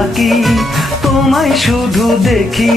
থাকি তোমায় শুধু দেখি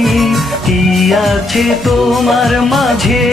কি আছে তোমার মাঝে?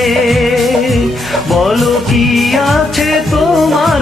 বলো কি আছে তোমার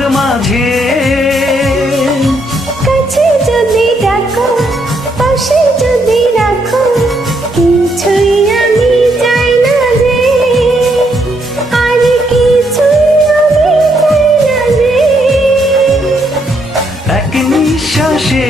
নিঃশ্বাসে,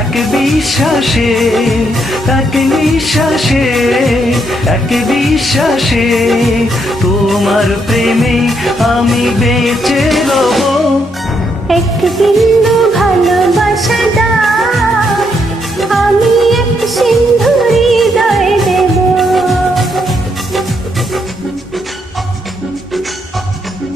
এক বিশ্বাসে, এক নিঃশ্বাসে, এক বিশ্বাসে তোমার প্রেমে আমি বেঁচে রব। এক বিন্দু ভালোবাসা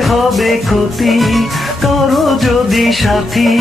হবে ক্ষতি করো যদি সাথী।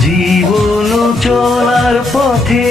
জীবন চলার পথে